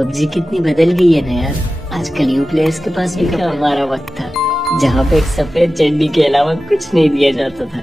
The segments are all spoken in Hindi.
पबजी कितनी बदल गई है ना यार। आजकल यू प्लेयर्स के पास भी क्या? हमारा वक्त था जहाँ पे एक सफ़ेद चड्डी के अलावा कुछ नहीं दिया जाता था।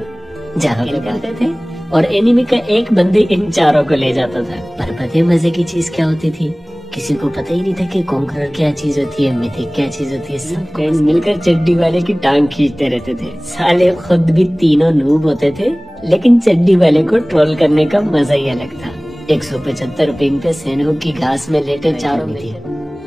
जहाँ पे करते थे? और एनिमी का एक बंदे इन चारों को ले जाता था। पर पते मज़े की चीज़ क्या होती थी? किसी को पता ही नहीं था कि कॉन्करर क्या चीज़ होती है मिथिक क्या चीज़ होती है सब फ्रेंड्स मिलकर चड्डी वाले की टांग खींचते रहते थे। साले खुद भी तीनों नूब होते थे लेकिन चड्डी वाले को ट्रोल करने का मज़ा ही अलग था। एक सौ पचहत्तर पिंग पे सैनिकों की घास में लेटे चारों थी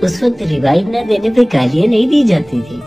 उस वक्त रिवाइव न देने पे गालियाँ नहीं दी जाती थी।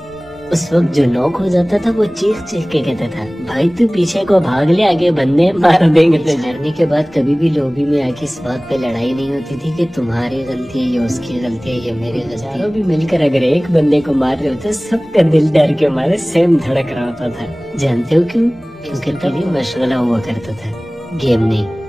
उस वक्त जो नॉक हो जाता था वो चीख चीख के कहता था भाई तू पीछे को भाग ले आगे बंदे मार देंगे तो मरने के बाद कभी भी लोबी में आके इस बात पे लड़ाई नहीं होती थी कि तुम्हारी गलती है या उसकी गलती है या मेरी गलती है। भी मिलकर अगर एक बंदे को मार रहे होते सबका दिल डर के मारे सेम धड़क रहा होता था। जानते हो क्यों? क्योंकि मशगला हुआ करता था। गेम नहीं।